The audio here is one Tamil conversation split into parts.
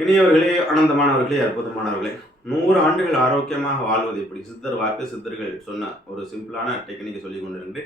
இனியவர்களே ஆனந்தமானவர்களே அற்புதமானவர்களே. நூறு ஆண்டுகள் ஆரோக்கியமாக வாழ்வது எப்படி? சித்தர் வாக்கு சித்தர்கள் சொன்ன ஒரு சிம்பிளான டெக்னிக்கை சொல்லி கொண்டிருந்து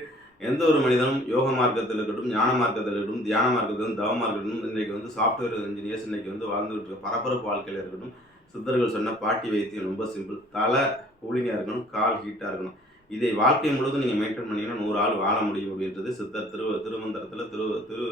எந்த ஒரு மனிதனும் யோக மார்க்கத்தில் இருக்கட்டும் ஞான மார்க்கத்தில் இருக்கட்டும் தியான மார்க்கத்திலும் தவ மார்க்கத்திலும் இன்றைக்கு வந்து சாஃப்ட்வேர் இன்ஜினியர்ஸ் இன்னைக்கு வந்து வாழ்ந்துகிட்டு இருக்க பரபரப்பு வாழ்க்கையில் இருக்கட்டும் சித்தர்கள் சொன்ன பாட்டி வைத்தியம் ரொம்ப சிம்பிள் தலை கூலிங்காக இருக்கணும் கால் ஹீட்டாக இருக்கணும். இதை வாழ்க்கை முழுவதும் நீங்கள் மெயின்டைன் பண்ணீங்கன்னா நூறு ஆள் வாழ முடியும் அப்படின்றது சித்தர் திரு திருமந்திரத்தில் திரு திரு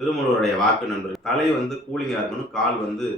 திருமலருடைய வாக்கு நண்பர்கள். தலை வந்து கூலிங்காக இருக்கணும் கால் வந்து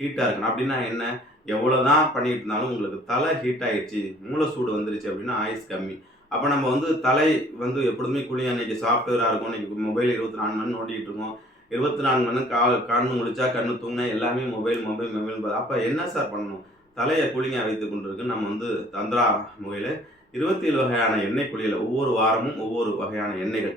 ஹீட்டாக இருக்கணும். அப்படின்னா என்ன? எவ்வளோதான் பண்ணிட்டு இருந்தாலும் உங்களுக்கு தலை ஹீட் ஆகிடுச்சு மூளை சூடு வந்துருச்சு அப்படின்னா ஆயுஸ் கம்மி. அப்போ நம்ம வந்து தலை வந்து எப்பொழுதுமே கூலிங் இன்றைக்கி சாஃப்ட்வேராக இருக்கும். இன்றைக்கி மொபைல் இருபத்தி நாலு மணி நோண்டிகிட்டு இருக்கோம். இருபத்தி நாலு மணி கா கண்ணு முடிச்சா கண்ணு தூங்கினா எல்லாமே மொபைல் மொபைல் மொபைல் அப்போ என்ன சார் பண்ணணும்? தலையை கூலிங்காக வைத்து கொண்டிருக்கு நம்ம வந்து தந்திரா முகையில். இருபத்தி ஏழு வகையான எண்ணெய் குளியல. ஒவ்வொரு வாரமும் ஒவ்வொரு வகையான எண்ணெய்கள்.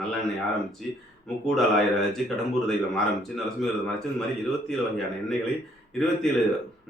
நல்லெண்ணெய் ஆரம்பித்து முக்கூடால் ஆயிரம் ஆச்சு கடம்பூர் தைலம் ஆரம்பித்து நரசிம்ம விரதம் ஆரம்பிச்சு இந்த மாதிரி இருபத்தி ஏழு வகையான எண்ணெய்களை இருபத்தி ஏழு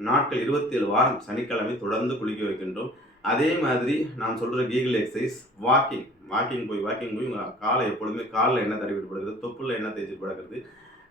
நாட்கள் இருபத்தி ஏழு வாரம் சனிக்கிழமை தொடர்ந்து குளிக்க வைக்கின்றோம். அதே மாதிரி நான் சொல்கிற கீகிள் எக்ஸசைஸ் வாக்கிங் வாக்கிங் போய் வாக்கிங் போய் உங்கள் காலை எப்பொழுதுமே காலில் எண்ணெய் தடவி படுக்கிறது தொப்புல எண்ணெய் தேய்ச்சி படுக்கிறது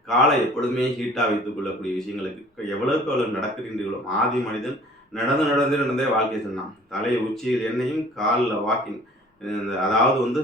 காலை எப்பொழுதுமே ஹீட்டாக வைத்துக் கொள்ளக்கூடிய விஷயங்களுக்கு. எவ்வளவுக்கு எவ்வளவு நடக்கிறீர்களோ ஆதி மனிதன் நடந்து நடந்து நடந்தே வாழ்க்கை சொன்னான். தலை உச்சியில் எண்ணெயும் காலில் வாக்கிங் இந்த அதாவது வந்து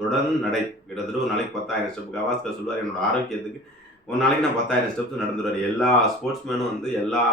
தொடர்ந்து நடை கிட்டத்தட்ட ஒரு நாளைக்கு பத்தாயிரம் ஸ்டெப் கவாஸ்கர் சொல்லுவார் என்னோட ஆரோக்கியத்துக்கு ஒரு நாளைக்கு நான் பத்தாயிரம் ஸ்டெப்ஸ் நடந்துடுவார் எல்லா ஸ்போர்ட்ஸ்மேனும் வந்து எல்லா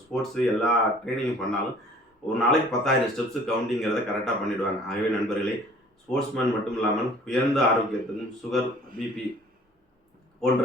ஸ்போர்ட்ஸு எல்லா ட்ரைனிங்கும் பண்ணாலும் ஒரு நாளைக்கு பத்தாயிரம் ஸ்டெப்ஸ் கவுண்டிங்கிறத கரெக்டாக பண்ணிடுவாங்க. ஆகவே நண்பர்களே ஸ்போர்ட்ஸ்மேன் மட்டும் இல்லாமல் உயர்ந்த ஆரோக்கியத்துக்கும் சுகர் பிபி போன்ற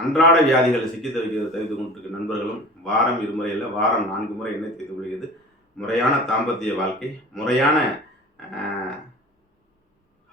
அன்றாட வியாதிகளை சிக்கி தவிக்கிறது தவித்து கொண்டிருக்க நண்பர்களும் வாரம் இருமுறை இல்லை வாரம் நான்கு முறை என்ன செய்து கொள்கிறது முறையான தாம்பத்திய வாழ்க்கை முறையான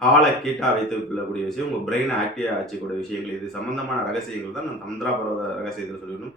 ஹாலை கீட்டாக வைத்துக் கொள்ளக்கூடிய விஷயம் உங்கள் பிரெயினை ஆக்டிவாக வச்சுக்கூடிய விஷயங்கள் இது சம்பந்தமான ரகசியங்கள் தான் நான் தந்திரா பருவ ரகசியத்தில் சொல்லிடணும்.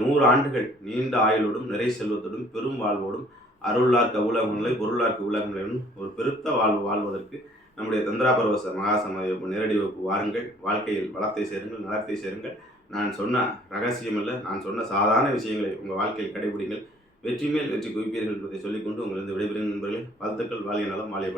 நூறு ஆண்டுகள் நீண்ட ஆயுளோடும் நிறை செல்வத்தோடும் பெரும் வாழ்வோடும் அருளார்க்க உலகங்களை பொருளார்க்க உலகங்களுடன் ஒரு பெருத்த வாழ்வு வாழ்வதற்கு நம்முடைய தந்திரா பரவச வகுப்பு நேரடி வகுப்பு வாருங்கள். வாழ்க்கையில் வளத்தை சேருங்கள் நலத்தை சேருங்கள். நான் சொன்ன ரகசியம் இல்லை நான் சொன்ன சாதாரண விஷயங்களை உங்கள் வாழ்க்கையில் கடைபிடிங்கள். வெற்றி மேல் வெற்றி குவிப்பீர்கள் என்பதை சொல்லிக்கொண்டு உங்களிருந்து விடைபெறும் நண்பர்களே. வாழ்த்துக்கள் வாழிய நலம் வாழிய